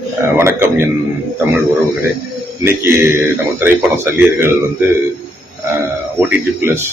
வணக்கம் என் தமிழ் உறவுகளே. இன்னைக்கு நம்ம திரைப்படம் சல்லியர்கள் வந்து ஓடிடி ப்ளஸ்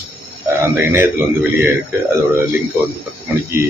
அந்த இணையத்தில் வந்து வெளியே இருக்குது அதோட லிங்க் வந்து பத்து மணிக்கு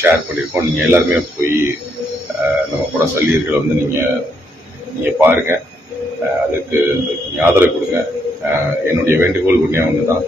ஷேர் பண்ணியிருக்கோம். நீங்கள் எல்லாருமே போய் நம்ம படம் சல்லியர்களை வந்து நீங்கள் நீங்கள் பாருங்கள் அதுக்கு நீங்க ஆதரவு கொடுங்க. என்னுடைய வேண்டுகோள் ஒன்றே ஒன்று தான்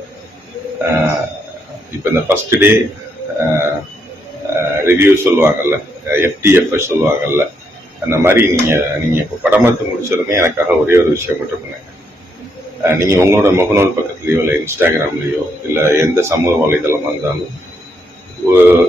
இப்போ இந்த ஃபர்ஸ்ட் டே ரிவ்யூ சொல்லுவாங்கல்ல எஃப்டிஎஃப்எஸ் சொல்லுவாங்கல்ல அந்த மாதிரி நீங்கள் நீங்கள் இப்போ படம் பார்த்து முடிச்சதுமே எனக்காக ஒரே ஒரு விஷயம் மட்டும் பண்ணுங்க. நீங்கள் உங்களோட முகநூல் பக்கத்துலேயோ இல்லை இன்ஸ்டாகிராம்லேயோ இல்லை எந்த சமூக வலைதளம் வந்தாலும்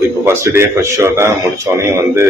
இப்போ ஃபர்ஸ்ட் டே ஃபர்ஸ்ட் ஷோ தான் முடித்தோடனே வந்து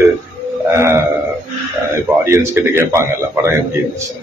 இப்போ ஆடியன்ஸ் கிட்ட கேட்பாங்கல்ல படம் எப்படி இருந்துச்சு?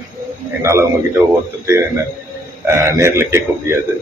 என்னால் உங்ககிட்ட ஒவ்வொருத்தருக்கு என்ன நேரில் கேட்க முடியாது.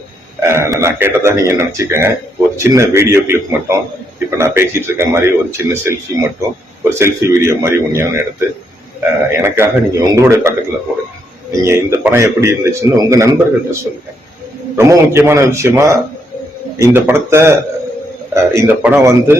நான் கேட்டதாக நீங்கள் நினச்சிக்கோங்க. ஒரு சின்ன வீடியோ கிளிப் மட்டும் இப்போ நான் பேசிட்டு இருக்க மாதிரி ஒரு சின்ன செல்ஃபி மட்டும் ஒரு செல்ஃபி வீடியோ மாதிரி ஒன்றையான எடுத்து எனக்காக நீங்கள் உங்களுடைய பக்கத்தில் போடுங்க. நீங்கள் இந்த படம் எப்படி இருந்துச்சுன்னு உங்கள் நண்பர்கள்ட்ட சொல்லுங்க. ரொம்ப முக்கியமான விஷயமா இந்த படத்தை இந்த படம் வந்து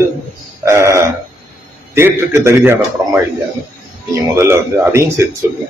தேட்டருக்கு தகுதியான படமா இல்லையான்னு நீங்கள் முதல்ல வந்து அதையும் சேர்த்து சொல்லுங்க.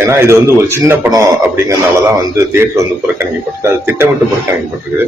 ஏன்னா இது வந்து ஒரு சின்ன படம் அப்படிங்கறதுனால தான் வந்து தேட்டர் வந்து புறக்கணிக்கப்பட்டிருக்கு. அது திட்டமிட்டு புறக்கணிக்கப்பட்டிருக்கு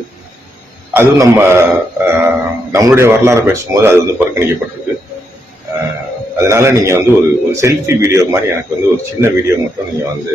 அதுவும் நம்ம நம்மளுடைய வரலாறு பேசும்போது அது வந்து புறக்கணிக்கப்பட்டிருக்கு. அதனால நீங்க வந்து ஒரு ஒரு செல்ஃபி வீடியோ மாதிரி எனக்கு வந்து ஒரு சின்ன வீடியோ மட்டும் நீங்க வந்து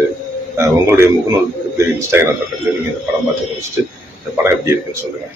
உங்களுடைய முகநூல் இன்ஸ்டாகிராம் பக்கத்தில் நீங்க இந்த படம் பார்த்து முடிச்சுட்டு இந்த படம் எப்படி இருக்குன்னு சொல்லுங்க.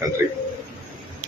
நன்றி.